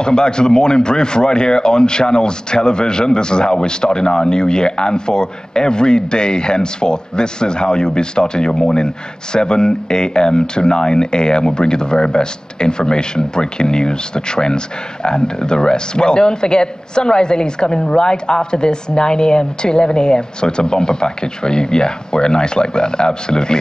Welcome back to the morning brief right here on Channels Television. This is how we're starting our new year, and for every day henceforth, this is how you'll be starting your morning 7 a.m. to 9 a.m. We'll bring you the very best information, breaking news, the trends, and the rest. Well, and don't forget, Sunrise Daily is coming right after this 9 a.m. to 11 a.m. So it's a bumper package for you. Yeah, we're nice like that. Absolutely.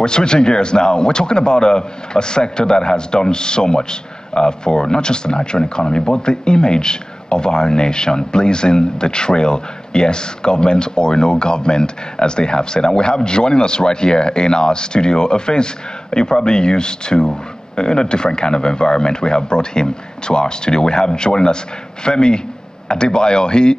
We're switching gears now. We're talking about a, a sector that has done so much uh, for not just the Nigerian economy, but the image of our nation, blazing the trail. Yes, government or no government, as they have said. And we have joining us right here in our studio a face you're probably used to in a different kind of environment. We have brought him to our studio. We have joining us Femi Adebayo, he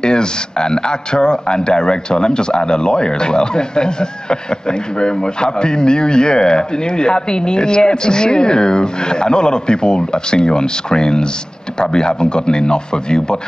is an actor and director. Let me just add a lawyer as well. Thank you very much. Happy New Year. Happy New Year. Happy New it's Year good to, see you. Yeah. I know a lot of people have seen you on screens, they probably haven't gotten enough of you, but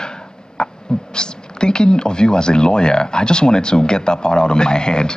uh, thinking of you as a lawyer, I just wanted to get that part out of my head.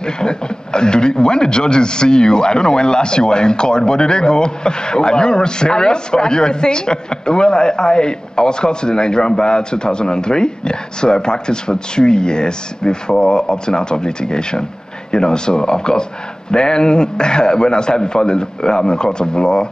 they, when the judges see you, I don't know when last you were in court, but did they go, well, are you serious? Are you practicing? well, I, I, I, was called to the Nigerian Bar 2003. Yeah. So I practiced for two years before opting out of litigation. You know, so of course, then when I started before the um, court of law,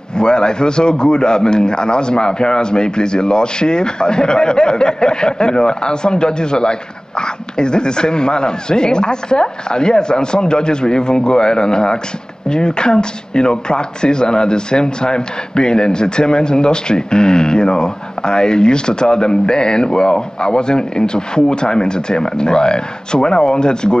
well, I feel so good. I mean, announcing my appearance, may please your lordship. you know, and some judges were like, ah, "Is this the same man I'm seeing?" Same actor? And yes, and some judges will even go ahead and ask, "You can't, you know, practice and at the same time be in the entertainment industry." Mm. You know, I used to tell them then, well, I wasn't into full-time entertainment. Then. Right. So when I wanted to go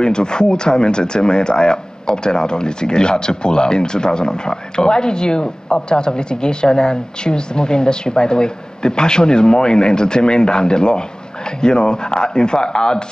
into full-time entertainment, I opted out of litigation. You had to pull out in 2005. Oh. Why did you opt out of litigation and choose the movie industry? By the way, the passion is more in entertainment than the law. Okay. You know, I, in fact, I'd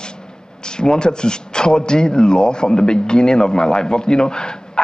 wanted to study law from the beginning of my life, but you know,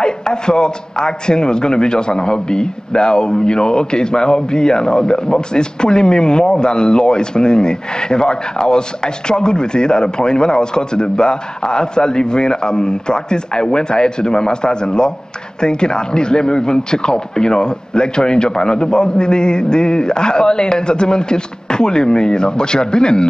I, I felt acting was going to be just an hobby. That you know, okay, it's my hobby and all that, but it's pulling me more than law is pulling me. In fact, I was I struggled with it at a point when I was called to the bar after leaving um, practice. I went ahead to do my masters in law, thinking at least let me even take up you know lecturing job and all. But the the, the entertainment keeps pulling me, you know. But you had been in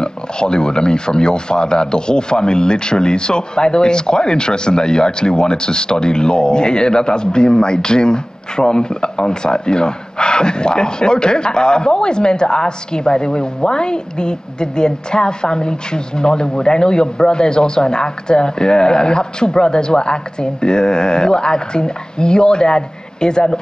Nollywood. I mean, from your father, the whole family, literally. So by the way, it's quite interesting that you actually wanted to study law yeah, yeah, that has been my dream from onset, you know. wow. Okay. Uh, I, have always meant to ask you, by the way, why the, did the entire family choose Nollywood? I know your brother is also an actor. Yeah. You have two brothers who are acting. Yeah. You are acting. Your dad is an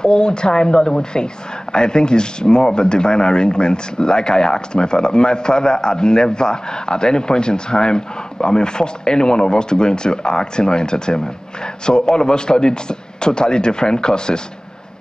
old-time Nollywood face. I think it's more of a divine arrangement, like I asked my father. My father had never, at any point in time, I mean, forced any one of us to go into acting or entertainment. So all of us studied totally different courses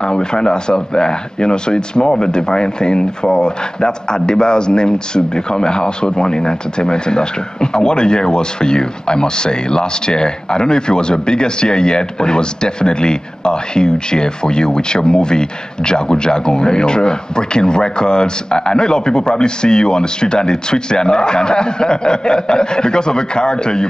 and we find ourselves there. You know, so it's more of a divine thing for that Adebayo's name to become a household one in the entertainment industry. and what a year it was for you, I must say. Last year, I don't know if it was your biggest year yet, but it was definitely a huge year for you with your movie Jagun Jagun. Very you know, true. breaking records. I, I, know a lot of people probably see you on the street and they twitch their neck and because of the character you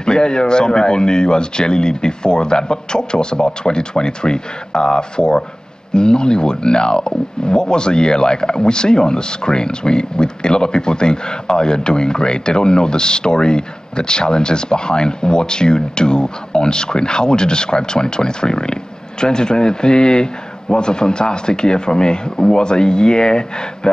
play. Yeah, you're Some right. people knew you as Jelili before that. But talk to us about 2023 uh, for Nollywood now, what was the year like? We see you on the screens. We, we, a lot of people think, oh, you're doing great. They don't know the story, the challenges behind what you do on screen. How would you describe 2023, really? 2023 was a fantastic year for me. It was a year that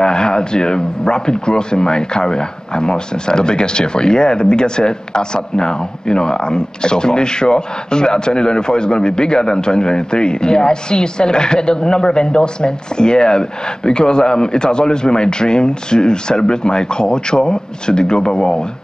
I had uh, rapid growth in my career, I must say. The biggest year for you? Yeah, the biggest year as at now. You know, I'm so extremely sure that 2024 is going to be bigger than 2023. Yeah, know? I see you celebrated the number of endorsements. Yeah, because um, it has always been my dream to celebrate my culture to the global world,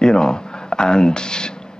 you know, and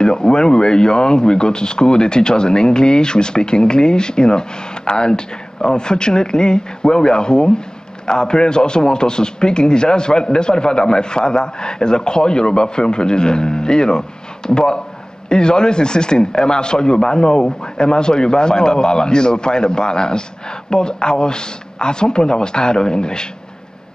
you know, when we were young, we go to school, they teach us in English, we speak English, you know, and unfortunately, when we are home, our parents also want us to speak English. That's why, that's why the fact that my father is a core Yoruba film producer, mm. you know, but he's always insisting, am I saw Yoruba? No, am I saw Yoruba? Find no. a balance. You know, find a balance. But I was, at some point, I was tired of English.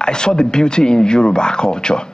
I saw the beauty in Yoruba culture.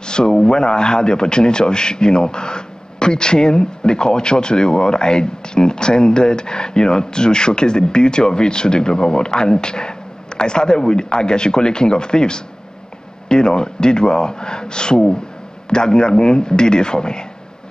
So when I had the opportunity of, you know, preaching the culture to the world, I intended, you know, to showcase the beauty of it to the global world. And I started with Agesinkole, King of Thieves. you know, did well. So Jagun did it for me.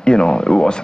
You know, it was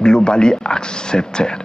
globally accepted.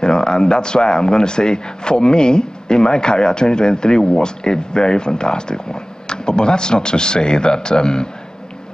You know, and that's why I'm going to say, for me, in my career, 2023 was a very fantastic one. But, but that's not to say that um,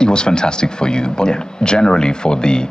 it was fantastic for you, but Yeah. generally for the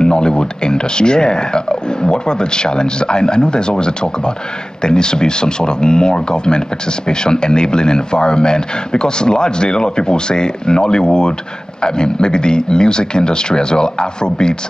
Nollywood industry. Yeah. Uh, what were the challenges? I, I know there's always a talk about there needs to be some sort of more government participation, enabling environment, because largely a lot of people say Nollywood, I mean, maybe the music industry as well, Afrobeats.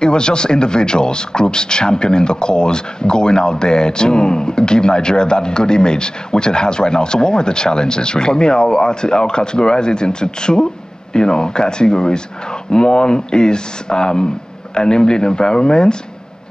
It was just individuals, groups championing the cause, going out there to Hmm. give Nigeria that good image, which it has right now. So, what were the challenges, really? For me, I'll, I'll, I'll categorize it into two, you know, categories. One is um, enabling environment.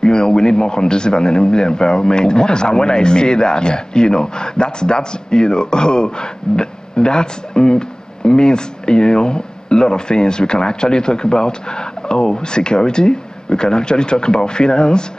You know, we need more conducive and enabling environment. What does that And when I say that, Yeah. you know, that's that's you know, that means you know a lot of things. We can actually talk about oh security. We can actually talk about finance.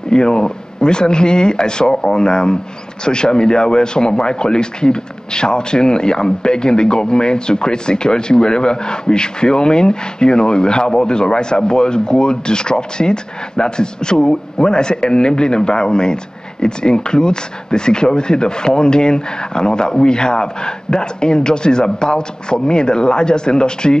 You know, recently I saw on um, social media where some of my colleagues keep shouting and begging the government to create security wherever we're filming. You know, we have all these right side boys go disrupt it. That is so. When I say enabling environment, it includes the security, the funding, and all that we have. That industry is about, for me, the largest industry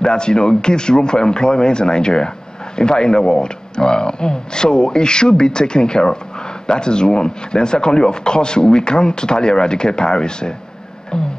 that you know gives room for employment in Nigeria, in fact, in the world. Wow. So it should be taken care of. That is one. Then secondly, of course, we can't totally eradicate piracy.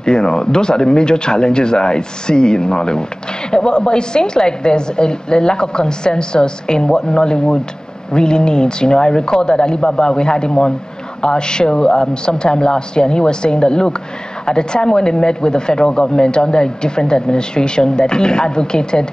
You know, those are the major challenges that I see in Nollywood. Uh, But, but it seems like there's a, a lack of consensus in what Nollywood really needs. You know, I recall that Alibaba, we had him on our show um, sometime last year, and he was saying that, look, at the time when they met with the federal government under a different administration, that he advocated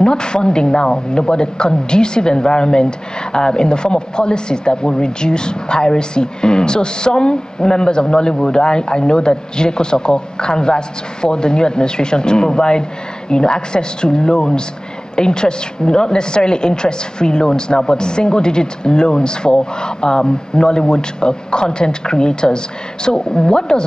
not funding now, you know, but a conducive environment um, in the form of policies that will reduce piracy. So some members of Nollywood, I, I know that Jide Kosoko canvassed for the new administration to provide, you know, access to loans interest, not necessarily interest-free loans now, but single-digit loans for um, Nollywood uh, content creators. So, what does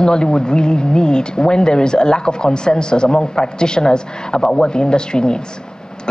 Nollywood really need when there is a lack of consensus among practitioners about what the industry needs?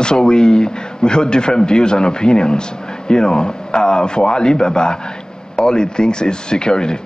So we we hold different views and opinions. You know, uh, for Alibaba, all it thinks is security.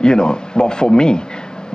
You know, but for me,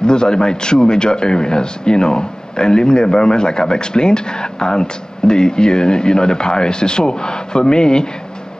those are my two major areas. You know, and living the environment, like I've explained, and the you, you know the piracy. So for me.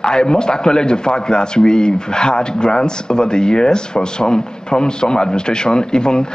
I must acknowledge the fact that we've had grants over the years for some from some administration, even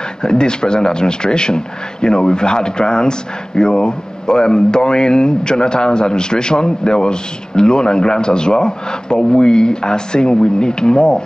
this present administration. You know, we've had grants. You know, um, during Jonathan's administration, there was loan and grants as well. But we are saying we need more.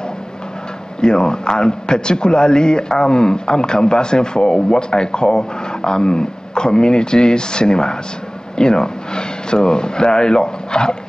You know, and particularly, um, I'm canvassing for what I call um, community cinemas. You know, so there are a lot.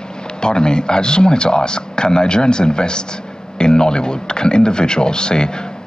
Pardon me, I just wanted to ask can Nigerians invest in Nollywood? Can individuals say,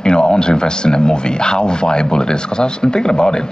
you know, I want to invest in a movie, how viable it is? Because I was I'm thinking about it.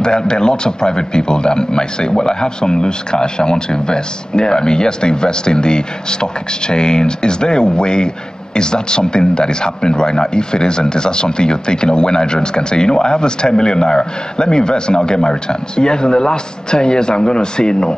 There, there are lots of private people that might say, well, I have some loose cash, I want to invest. Yeah. I mean, yes, they invest in the stock exchange. Is there a way, is that something that is happening right now? If it isn't, is that something you're thinking of when Nigerians can say, you know, I have this 10 million naira, let me invest and I'll get my returns? Yes, in the last 10 years, I'm going to say no.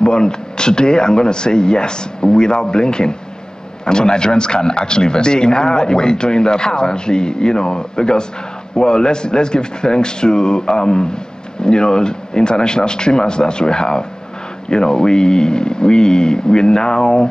But today, I'm going to say yes without blinking. I'm So gonna- Nigerians can actually invest. they in, in are what way? even doing that How? presently, you know, because, well, let's let's give thanks to, um, you know, international streamers that we have. You know, we we we now,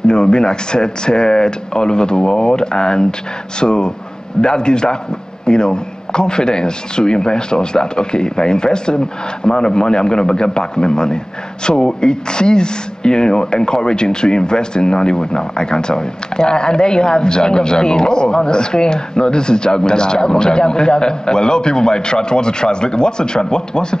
you know, being accepted all over the world, and so that gives that, you know, confidence to investors that okay, if I invest an amount of money, I'm going to get back my money. So it is, you know, encouraging to invest in Nollywood now. I can tell you. Yeah, and there you have Jago, King of Jago. Oh. on the screen. No, this is Jagun That's. Jagun. Well, a lot of people might try want to translate. What's the trans? What, what's it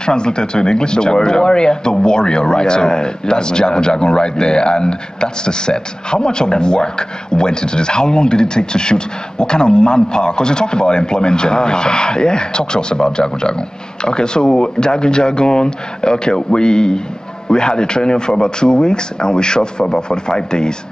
translated to in English? The Jagun, warrior. Jagun? Warrior. The warrior, right? Yeah, so that's Jagun, Jagun Jagun. Jagun right there, and that's the set. How much of work went into this? How long did it take to shoot? What kind of manpower? Because you talked about employment generation. Ah, yeah. Talk to us about Jagun Jagun. Okay, so Jagun Jagun. Okay, we we had a training for about two weeks, and we shot for about 45 days.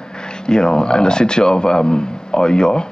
You know, in the city of um, Oyo.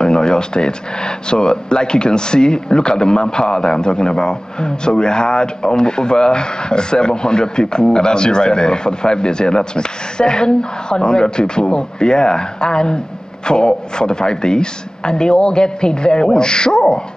in your state. So, like you can see, look at the manpower that I'm talking about. Mm-hmm. So we had um, over 700 people. and that's you right there. For the five days. Yeah, that's me. 700 people. people. Yeah. And for for the five days. And they all get paid very oh, well. Oh, sure.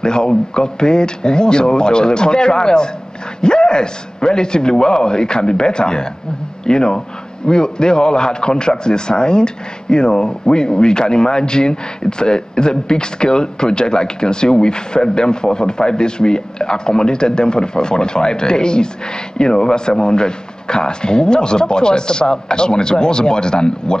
They all got paid. What you know, there was a contract. Very well. Yes, relatively well. It can be better. Yeah. Mm-hmm. You know, we, they all had contracts they signed. You know, we, we can imagine it's a it's a big scale project. Like you can see, we fed them for, for the five days. We accommodated them for the for, for five days. days. You know, over 700 cast. What talk, was the budget? About, I just oh, wanted to. What was the yeah. budget and what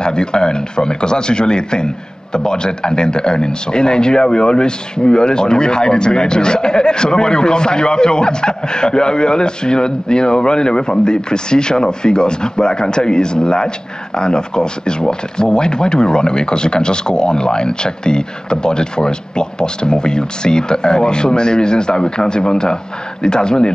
have you earned from it? Because that's usually a thing the budget and then the earnings. So in far. Nigeria, we always we always. Or do we hide it in Nigeria? so nobody will come to you afterwards. we are we always you know you know running away from the precision of figures, mm-hmm. but I can tell you it's large and of course it's worth it. Well, why why do we run away? Because you can just go online, check the the budget for a blockbuster movie, you'd see the earnings. For so many reasons that we can't even tell. It has been a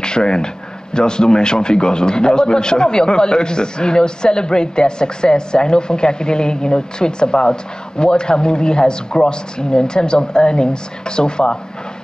trend just don't mention figures. Oh. Just but, but some of your colleagues, you know, celebrate their success. I know Funke Akindele, you know, tweets about what her movie has grossed, you know, in terms of earnings so far.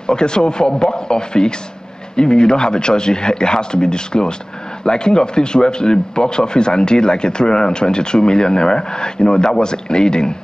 Okay, so for box office, even you don't have a choice, it has to be disclosed. Like King of Thieves went to the box office and did like a 322 million naira. You know, that was in Aiden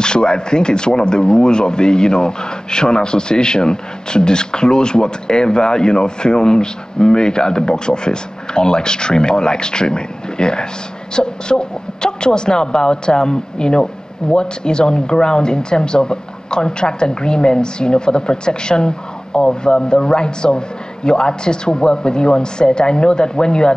so I think it's one of the rules of the you know Sean Association to disclose whatever you know films make at the box office. Unlike streaming. Unlike streaming, yes. So so talk to us now about um, you know what is on ground in terms of contract agreements. You know for the protection of um, the rights of your artists who work with you on set. I know that when you are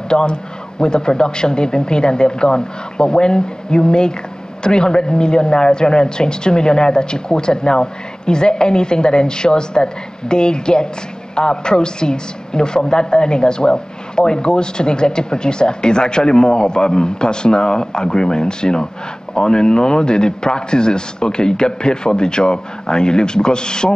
done with the production, they've been paid and they've gone. But when you make 300 million naira, 322 million naira that you quoted now, is there anything that ensures that they get uh, proceeds, you know, from that earning as well, or it goes to the executive producer? It's actually more of um, personal agreements, you know. On a normal day, the practice is okay. You get paid for the job and you leave because so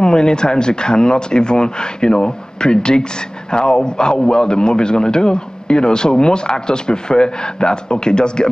many times you cannot even, you know, predict how how well the movie is going to do. You know, so most actors prefer that okay, just get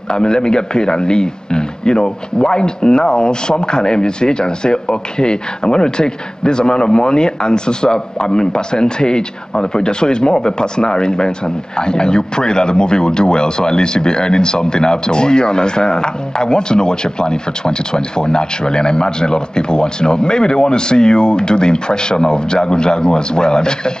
I mean, let me get paid and leave. Mm. You know, why now some can envisage and say, okay, I'm going to take this amount of money and so, so I mean percentage on the project. So it's more of a personal arrangement, and and you, and you pray that the movie will do well. So at least you'll be earning something afterwards. Do you understand? I, I want to know what you're planning for 2024 naturally, and I imagine a lot of people want to know. Maybe they want to see you do the impression of Jagun Jagun as well. I'm sure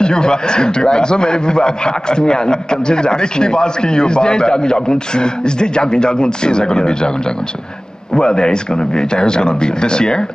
you've had to do like that. so many people have asked me and continue to ask they keep me, asking you is about there that. Jagun Jagun 2? Is there Jagun Jagun 2? Is there going to be? Jagun Jagun too? Well, there is going to be a Jagun There is going to be this year,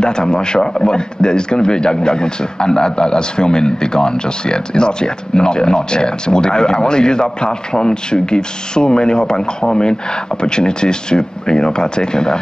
That I'm not sure, but there is going to be a Jagun Jagun 2. and has filming begun just yet? Is- Not yet. Not yet. not yet. Will they I, I want to use that platform to give so many up and coming opportunities to you know partake in that.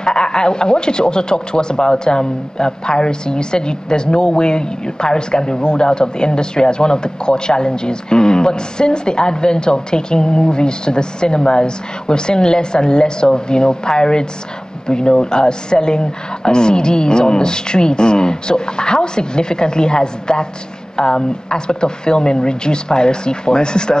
I, I, I want you to also talk to us about um, uh, piracy. You said you, there's no way you, piracy can be ruled out of the industry as one of the core challenges. But since the advent of taking movies to the cinemas, we've seen less and less of you know pirates, you know, uh, selling uh, CDs on the streets. So how significantly has that um, aspect of filming reduced piracy for? My sister,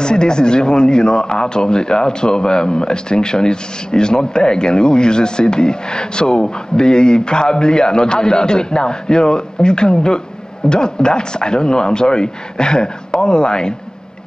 see, this is even you know out of the out of um, extinction. It's it's not there again. Who uses CD, so they probably are not How doing do they that. do it now? You know, you can do that, that's I don't know. I'm sorry. online,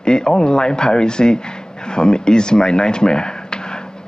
eh, online piracy for me is my nightmare.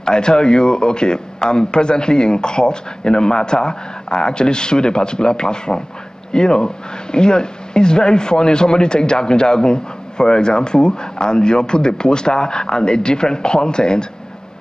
I tell you, okay, I'm presently in court in a matter. I actually sued a particular platform. You know, yeah, it's very funny. Somebody take Jagun Jagun, for example, and you know put the poster and a different content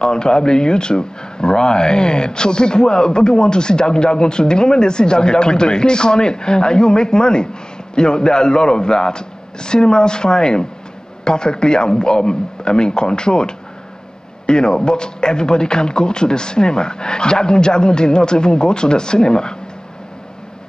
on probably YouTube. Right. So people are, people want to see Jagun Jagun too. The moment they see Jagun like Jagun, they click on it and you make money. You know, there are a lot of that. Cinema's fine, perfectly, um, um, I mean, controlled. You know, but everybody can go to the cinema. Jagun Jagun did not even go to the cinema.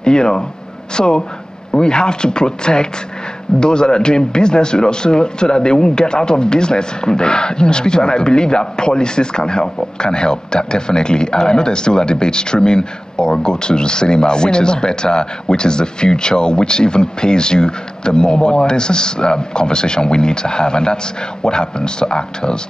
You know, so we have to protect those that are doing business with us so, so that they won't get out of business someday. You know, speaking So, of and I the- believe that policies can help us. can help that definitely I know there's still that debate streaming or go to the cinema, which is better which is the future which even pays you the more, More. but there's this uh, conversation we need to have and that's what happens to actors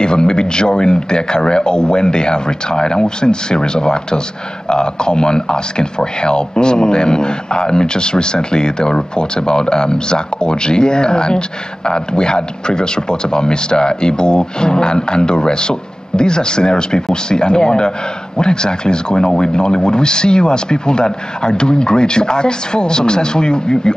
even maybe during their career or when they have retired. And we've seen series of actors uh, come on asking for help. Mm. Some of them, mm. I mean, just recently there were reports about um, Zack Orji, yeah. and mm-hmm. uh, we had previous reports about Mr. Ibu mm-hmm. and, and the rest. So these are scenarios people see and yeah. wonder what exactly is going on with Nollywood. We see you as people that are doing great. You successful. act successful. You, you, you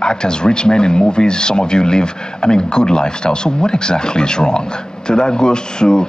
act as rich men in movies. Some of you live, I mean, good lifestyle. So what exactly is wrong? So that goes to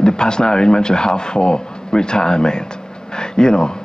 the personal arrangement you have for retirement. You know,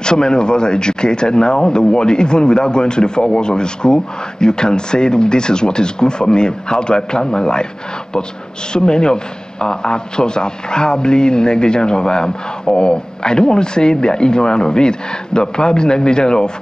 so many of us are educated now. The world, even without going to the four walls of a school, you can say this is what is good for me. How do I plan my life? But so many of our actors are probably negligent of, um, or I don't want to say they are ignorant of it. They're probably negligent of.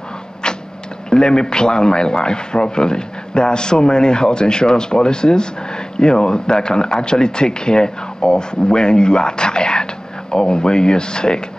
Let me plan my life properly. There are so many health insurance policies, you know, that can actually take care of when you are tired or when you're sick.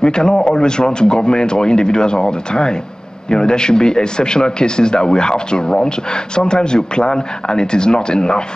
We cannot always run to government or individuals all the time. You know, there should be exceptional cases that we have to run to. Sometimes you plan and it is not enough.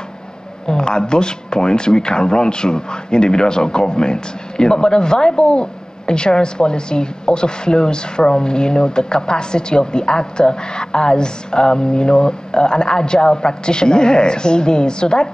Mm. At those points, we can run to individuals or government. You know. but, but a viable insurance policy also flows from you know the capacity of the actor as um, you know uh, an agile practitioner yes. in his heydays. So that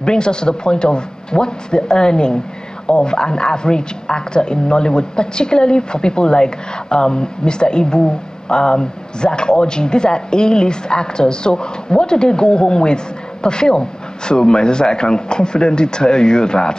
brings us to the point of what's the earning of an average actor in Nollywood, particularly for people like um, Mr. Ibu, um, Zack Orji. These are A-list actors. So what do they go home with per film? So, my sister, I can confidently tell you that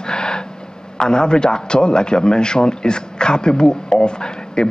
an average actor, like you have mentioned, is capable of a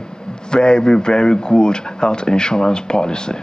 very, very good health insurance policy.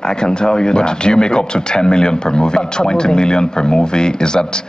I can tell you but that. do you make up to 10 million per movie, per 20 movie. million per movie? Is that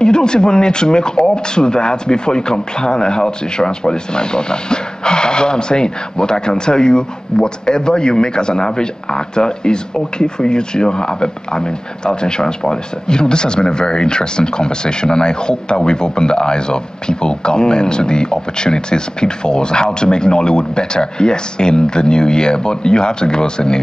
you don't even need to make up to that before you can plan a health insurance policy, my brother. That's what I'm saying. But I can tell you, whatever you make as an average actor is okay for you to have a, I mean, health insurance policy. You know, this has been a very interesting conversation, and I hope that we've opened the eyes of people, government, mm. to the opportunities, pitfalls, how to make Nollywood better yes. in the new year. But you have to give us a new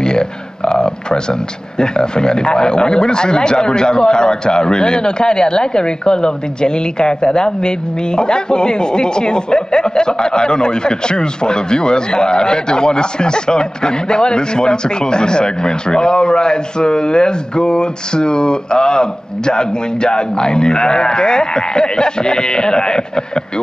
year uh, present yeah. uh, Femi Adebayo. We, didn't see like the Jago Jago character, of, really. No, no, no, Kadi, I'd like a recall of the Jelili character. That made me, okay. that put me in stitches. so I, I, don't know if you could choose for the viewers, but I bet they want to see something they want this see morning something. to close the segment, really. All right, so let's go to uh, Jagun Jagun. I knew that. Okay. like, you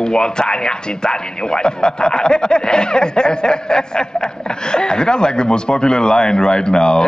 want I think that's like the most popular line right now now.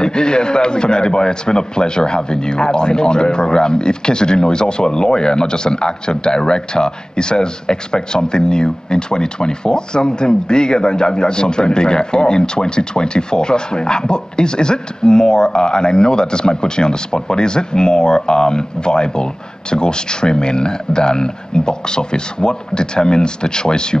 yes, that's exactly. Boy, it's been a pleasure having you on, on the program. In case you didn't know, he's also a lawyer, not just an actor, director. He says expect something new in 2024. Something bigger than Jack Jack Something bigger in 2024. Trust me. Uh, but is, is it more, uh, and I know that this might put you on the spot, but is it more um, viable to go streaming than box office? What determines the choice you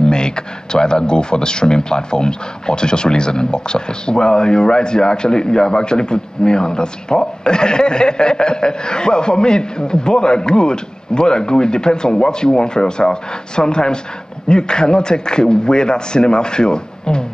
make to either go for the streaming platforms or to just release it in box office? Well, you're right. You actually you have actually put me on the spot. well, for me, both are good. Both are good. It depends on what you want for yourself. Sometimes you cannot take away that cinema feel. Mm.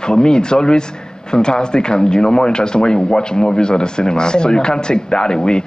For me, it's always fantastic and you know more interesting when you watch movies at the cinema. cinema. So you can't take that away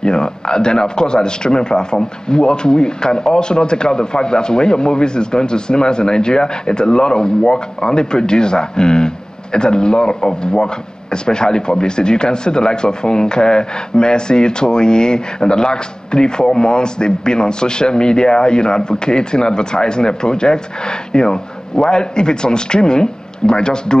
you know, then of course at the streaming platform, what we can also not take out the fact that when your movies is going to cinemas in Nigeria, it's a lot of work on the producer. Mm. It's a lot of work especially publicity. You can see the likes of Funke, Mercy, Toyin, and the last three, four months they've been on social media, you know, advocating, advertising their project. You know, while if it's on streaming, you might just do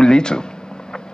little.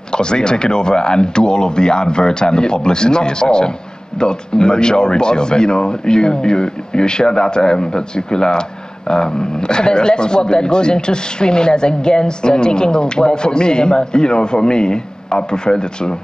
Because they take know. it over and do all of the advert and the publicity. Not all that majority you know, but, of it. You know, you mm. you you share that um, particular. Um, so there's less work that goes into streaming as against uh, mm. taking the work but for the me, cinema. you know, for me, I prefer the two.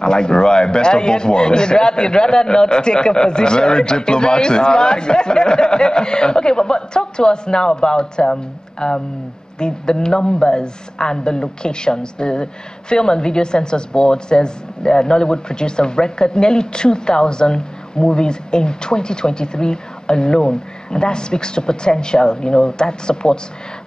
I like it. Right, best of both worlds. You'd rather, you'd rather not take a position. Very diplomatic. Very like okay, but, but talk to us now about um, um, the, the numbers and the locations. The Film and Video Censors Board says uh, Nollywood produced a record nearly 2,000 movies in 2023 alone. And that speaks to potential. You know, that supports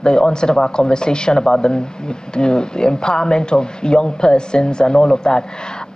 the onset of our conversation about the, the, the empowerment of young persons and all of that.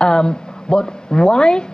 Um, but why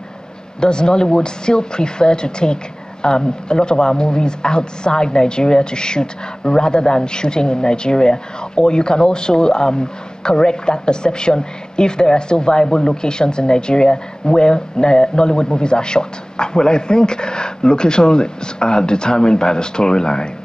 does Nollywood still prefer to take um, a lot of our movies outside Nigeria to shoot rather than shooting in Nigeria? Or you can also um, correct that perception if there are still viable locations in Nigeria where uh, Nollywood movies are shot? Well, I think locations are determined by the storyline.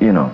You know,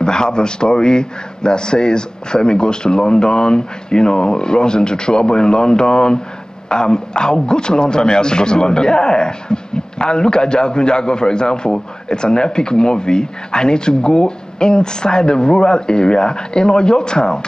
they have a story that says Femi goes to London, you know, runs into trouble in London. Um, I'll go to London. Femi has to go to London. Yeah. And look at Jagun Jagun, for example. It's an epic movie. I need to go inside the rural area in Oyo town.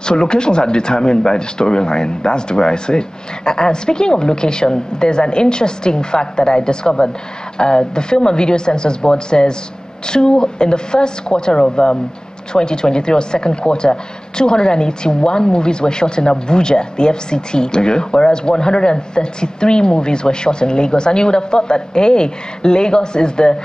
So locations are determined by the storyline. That's the way I say it. And speaking of location, there's an interesting fact that I discovered. Uh, the Film and Video Censors Board says two in the first quarter of um, 2023 or second quarter, 281 movies were shot in Abuja, the FCT, Okay. whereas 133 movies were shot in Lagos. And you would have thought that, hey, Lagos is the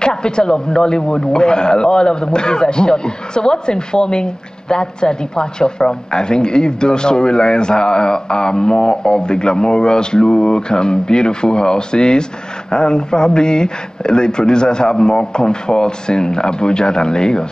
capital of Nollywood where Well- all of the movies are shot. So what's informing that uh, departure from? I think if those No. storylines are, are more of the glamorous look and beautiful houses, and probably the producers have more comforts in Abuja than Lagos.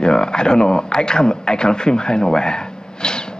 Yeah, I don't know. I can I can film anywhere.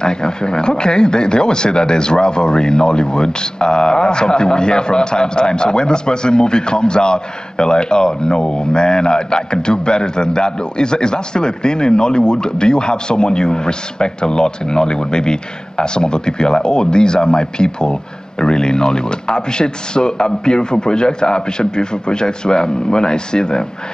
I can film anywhere. Okay, they, they always say that there's rivalry in Nollywood. Uh, that's something we hear from time to time. So when this person movie comes out, they're like, oh no, man, I, I can do better than that. Is, is that still a thing in Nollywood? Do you have someone you respect a lot in Nollywood? Maybe uh, some of the people you're like, oh, these are my people really in Nollywood. I appreciate so a beautiful project. I appreciate beautiful projects when when I see them,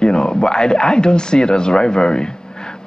you know. But I, I don't see it as rivalry.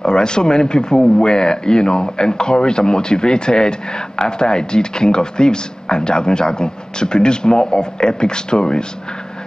All right. So many people were, you know, encouraged and motivated after I did King of Thieves and Jagun Jagun to produce more of epic stories.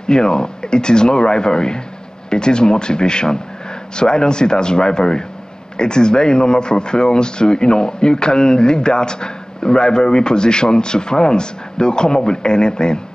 You know, it is no rivalry. It is motivation. So I don't see it as rivalry. It is very normal for films to, you know, you can leave that rivalry position to fans. They'll come up with anything.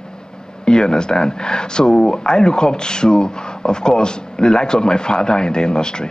You understand? So I look up to, of course, the likes of my father in the industry.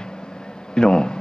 You know,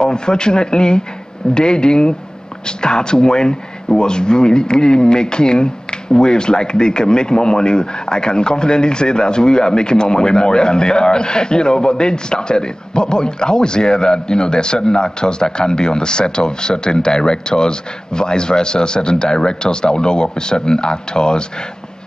unfortunately, they didn't start when it was really, really making waves like they can make more money. I can confidently say that we are making more money Way more than they are. you know, but they started it. But, but I always hear that you know there are certain actors that can be on the set of certain directors, vice versa. Certain directors that will not work with certain actors.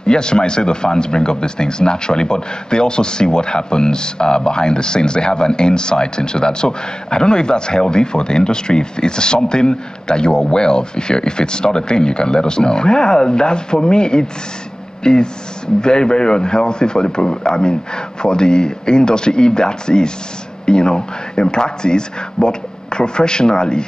Yes, you might say the fans bring up these things naturally, but they also see what happens uh, behind the scenes. They have an insight into that. So I don't know if that's healthy for the industry. If it's something that you're aware of, if if it's not a thing, you can let us know. Well, that for me, it's it's very very unhealthy for the I mean for the industry if that is you know in practice, but professionally,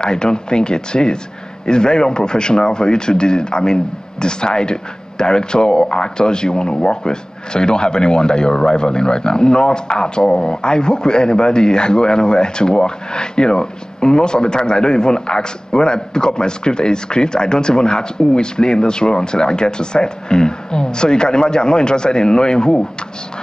I don't think it is. It's very unprofessional for you to I mean decide director or actors you want to work with. So you don't have anyone that you're rivaling right now. Not at all. I work with anybody. I go anywhere to work. You know, most of the times I don't even ask. When I pick up my script, a script, I don't even ask who is playing this role until I get to set. Hmm. Mm. So you can imagine, I'm not interested in knowing who.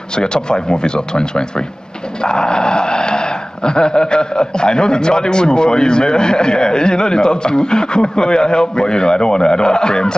So your top five movies of 2023. Ah. I know the top two for you, maybe. Yeah. you know the No. top two. yeah, help me. But you know, I don't want to. I don't want to preempt.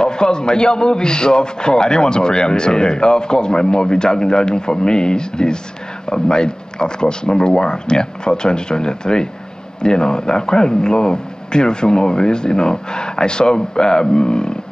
of course, my Your movies. Of course, I didn't want to preempt, movie so is- hey. Of course, my movie Jagun Jagun for me is, is uh, my, of course, number one. Yeah. For 2023, you know, there are quite a lot of beautiful movies. You know, I saw um,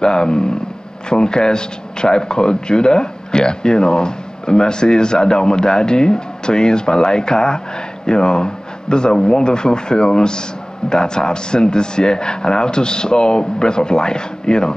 um, Funkest Tribe Called Judah. Yeah. You know, Mercy's Adalmadadi, Toyin's Malaika. You know, those are wonderful films that I've seen this year, and I also saw Breath of Life. You know,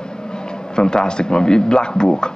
fantastic movie. Black Book.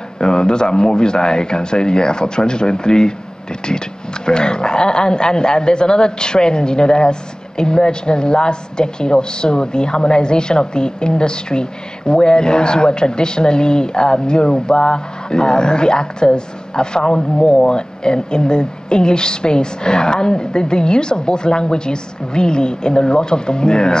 You know, those are movies that I can say, yeah, for 2023, they did very well. And, and, and there's another trend, you know, that has emerged in the last decade or so, the harmonization of the industry, where those who are traditionally um, Yoruba uh, Yeah. movie actors are found more in, in the English space. Yeah. And the, the use of both languages really in a lot of the movies.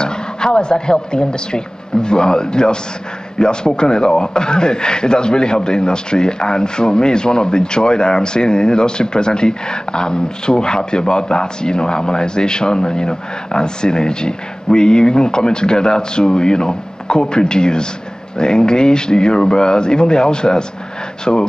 Yeah. How has that helped the industry? Well, just you have spoken it all. it has really helped the industry, and for me, it's one of the joy that I'm seeing in the industry presently. I'm so happy about that. You know, harmonization and you know, and synergy. We even coming together to you know co-produce. the English, the Yorubas, even the Hausas. So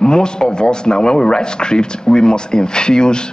most of us now, when we write scripts, we must infuse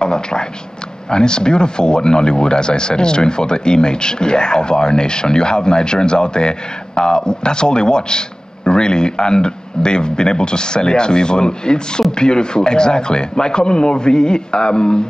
other tribes. And it's beautiful what Nollywood, as I said, is doing for the image Yeah. of our nation. You have Nigerians out there, uh, that's all they watch, really, and they've been able to sell it Yeah, to even. so it's so beautiful. Exactly. My coming movie, um,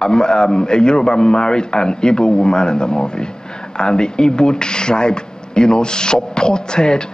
I'm um, a Yoruba married an Igbo woman in the movie, and the Igbo tribe, you know, supported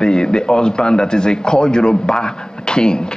the the husband that is a called Yoruba king.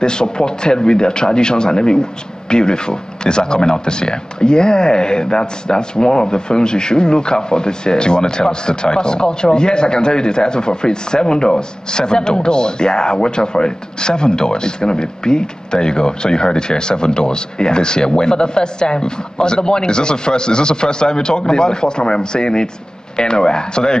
They supported with their traditions and everything. It was beautiful. Is that coming out this year? Yeah, that's that's one of the films you should look out for this year. Do you want to tell us the title? Cross-cultural. Yes, I can tell you the title for free. It's Seven Doors. Seven, Seven Doors. Yeah, watch out for it. Seven Doors. It's gonna be big. There you go. So you heard it here. Seven Doors Yeah. this year. When For the first time on is the morning. Is this the first? Is this the first time you're talking This is about the it? first time I'm saying it anywhere. So there you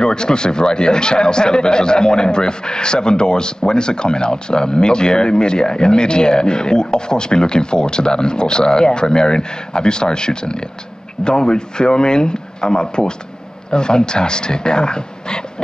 go, exclusive right here on Channels Television's Morning Brief. Seven Doors. When is it coming out? Uh, mid-year. Mid-year, yeah. Mid-year. Mid-year. We'll of course be looking forward to that, and of course uh, Yeah. premiering. Have you started shooting yet? Done with filming, I'm at post. Fantastic. Yeah.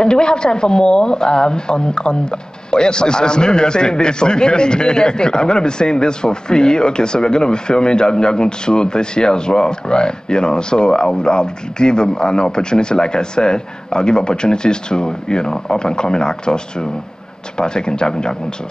Do we have time for more um, on on? Yes, it's, it's I'm New Year's Day. saying this It's for- New Year's It's New Year's Day. I'm gonna be saying this for free. Okay, so we're gonna be filming Jagun Jagun 2 this year as well. Right. You know, so I'll, I'll give them an opportunity, like I said, I'll give opportunities to, you know, up and coming actors to, to partake in Jagun Jagun 2.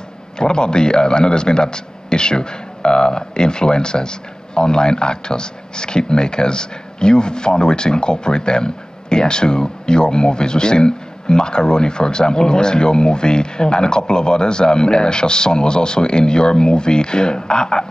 What about the? Um, I know there's been that issue. Uh, influencers, online actors, skit makers. You've found a way to incorporate them Yeah. into your movies. We've Yeah. seen Macaroni, for example, who was in your movie, and a couple of others. Um, Yeah. Elisha's son was also in your movie. Yeah. Uh, uh,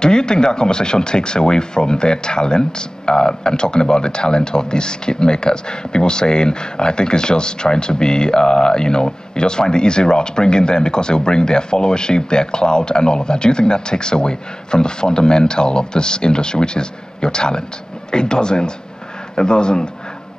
do you think that conversation takes away from their talent? Uh, I'm talking about the talent of these skit makers. People saying, I think it's just trying to be, uh, you know, you just find the easy route, bringing them because they'll bring their followership, their clout, and all of that. Do you think that takes away from the fundamental of this industry, which is your talent? It doesn't. It doesn't.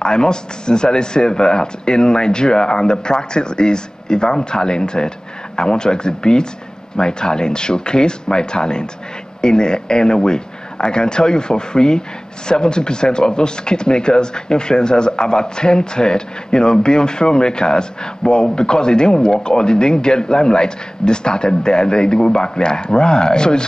I must sincerely say that in Nigeria, and the practice is if I'm talented, I want to exhibit my talent, showcase my talent in any way. I can tell you for free, 70% of those skit makers, influencers have attempted, you know, being filmmakers, but because it didn't work or they didn't get limelight, they started there, they, they go back there. Right. So it's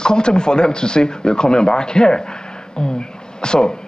comfortable for them to say, you're coming back here. Mm. So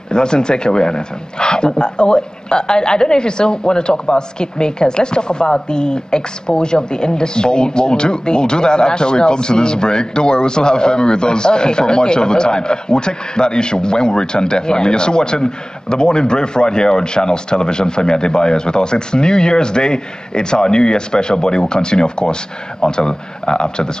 it doesn't take away anything. Uh, oh, I, I don't know if you still want to talk about skit makers. Let's talk about the exposure of the industry. But we'll, we'll do we'll do that after we come to this break. Don't worry, we'll still have Femi with us Okay, for much okay, of the time. We'll take that issue when we return. Definitely. Yeah. You're still watching the morning brief right here on Channels Television. Femi Adebayo is with us. It's New Year's Day. It's our New Year special, but it will continue, of course, until uh, after this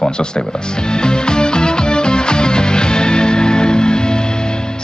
one. So stay with us.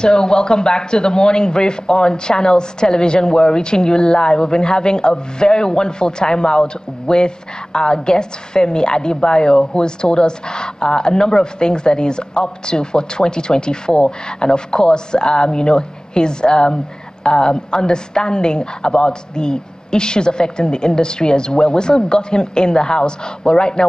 So, welcome back to the morning brief on Channels Television. We're reaching you live. We've been having a very wonderful time out with our guest Femi Adebayo, who has told us uh, a number of things that he's up to for 2024, and of course, um, you know, his um, um, understanding about the issues affecting the industry as well. We still got him in the house, but right now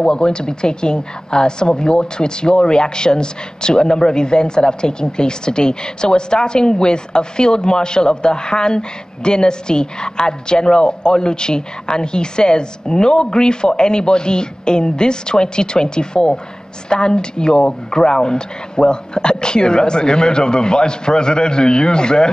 we're going to be taking uh, some of your tweets, your reactions to a number of events that have taken place today. So we're starting with a field marshal of the Han dynasty at General Oluchi, and he says, No grief for anybody in this 2024. Stand your ground. Well, Is that the image of the vice president you used there?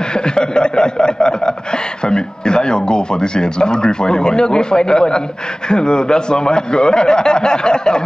Femi, is that your goal for this year? To no grief for anybody? No grief for anybody. no, that's not my goal.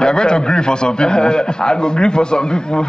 You're going to grieve for some people. I go grieve for some people.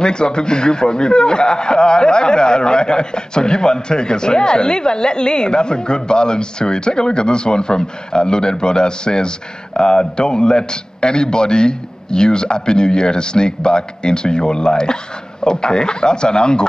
Make some people grieve for me too. I like that, right? So give and take, essentially. Yeah, live and let live. That's a good balance to it. Take a look at this one from uh, Loaded Brothers. Says, uh, "Don't let anybody use Happy New Year to sneak back into your life." Okay, that's an angle.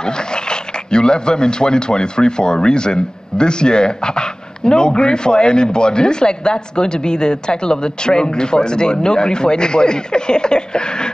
You left them in 2023 for a reason. This year, no, grief for any- anybody. Looks like that's going to be the title of the trend grief for for today. No I grief for anybody.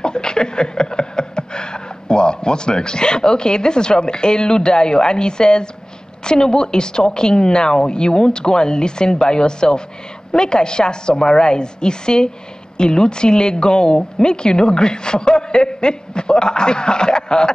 Okay. wow, what's next? okay, this is from Eludayo, and he says, Tinubu is talking now. You won't go and listen by yourself. Make I sha summarize. He say, ìlú ti le gan o make you no gree for anybody.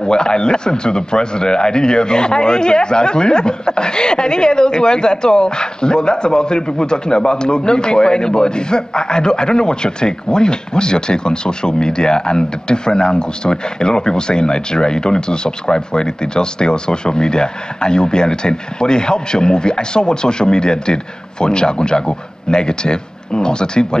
well, I listened to the president. I didn't hear those words didn't hear- exactly. I didn't hear those words at all. Well, that's about three people talking about no No grief grief for for anybody. anybody. I, I don't. I don't know what your take. What, are your, what is your take on social media and the different angles to it? A lot of people say in Nigeria, you don't need to subscribe for anything. Just stay on social media and you'll be entertained. But it helped your movie. I saw what social media did for hmm. Jago Jago. Negative. Positive, what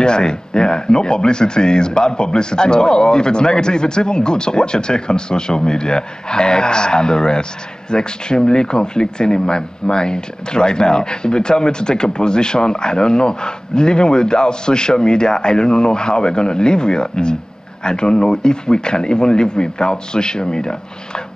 Mm. Yeah, you say? yeah, No yeah. publicity is bad publicity. At all. If it's No negative, publicity. it's even good. So, what's your take on social media, X, and the rest? It's extremely conflicting in my mind Right now. If you tell me to take a position, I don't know. Living without social media, I don't know how we're going to live with it. Mm-hmm. I don't know if we can even live without social media.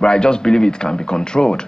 But I just believe it can be controlled.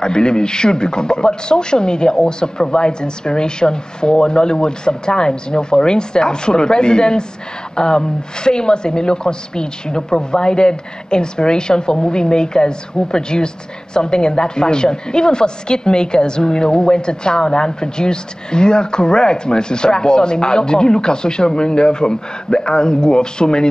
I believe it should be controlled. But social media also provides inspiration for Nollywood sometimes. You know, for instance, Absolutely. the president's um, famous Emi Lokan speech, you know, provided inspiration for movie makers who produced something in that fashion. Even for skit makers who, you know, who went to town and produced. You are correct, my sister. Tracks But on uh, Emilio did you look at social media from the angle of so many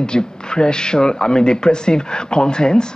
depression? I mean, depressive contents.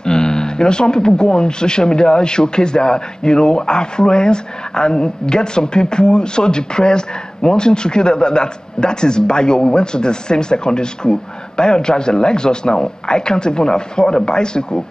You know, some people go on social media, showcase their, you know, affluence, and get some people so depressed, wanting to kill that. That that, that is Bayo. We went to the same secondary school. Bayo drives a Lexus now. I can't even afford a bicycle.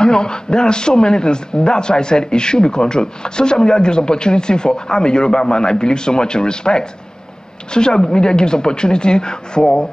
You know, there are so many things. That's why I said it should be controlled. Social media gives opportunity for. I'm a Yoruba man. I believe so much in respect. Social media gives opportunity for,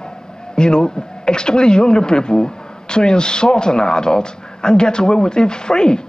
you know, extremely younger people to insult an adult and get away with it free.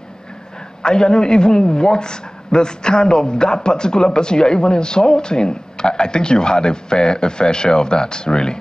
And you know even what the stand of that particular person you are even insulting. I, I think you've had a fair, a fair share of that, really.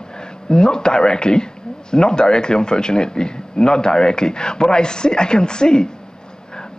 Not directly, not directly, unfortunately, not directly. But I see, I can see,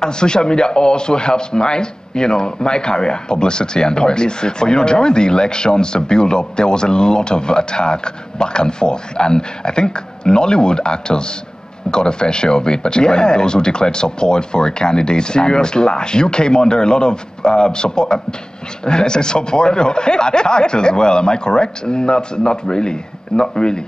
and social media also helps my, you know, my career. publicity and the rest. Publicity. But you know, during the elections, the build-up, there was a lot of attack back and forth, and I think Nollywood actors got a fair share of it, particularly Yeah. those who declared support for a candidate. Serious and lash. You came under a lot of uh, support. Uh, I say support? Attacked as well. Am I correct? Not, not really, not really.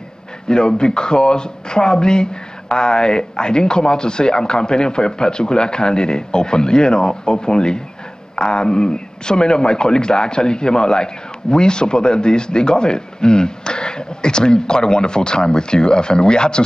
You know, because probably I, I didn't come out to say I'm campaigning for a particular candidate Openly. You know, openly. Um, so many of my colleagues that actually came out like, we supported this, they got it. It's been quite a wonderful time with you, uh, Femi. We had to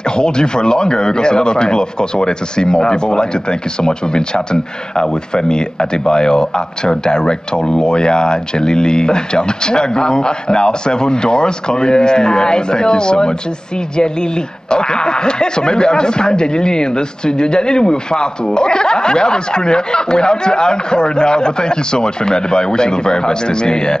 hold you for longer because Yeah, a lot of that's people, of course, wanted to see more That's people. We'd like to thank you so much. We've been chatting uh, with Femi Adebayo, actor, director, lawyer, Jelili Jagun Jagun. now Seven Doors coming this Yeah. year. I Thank still you so want much. to see Jelili. Okay. so maybe I'm just. stand Jelili in the studio. Jelili will fart. oh. Okay. we have a screen here. We have to anchor now. But thank you so much, Femi Adebayo. Wish Thank you the very best having this me. new year.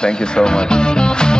Thank you so much.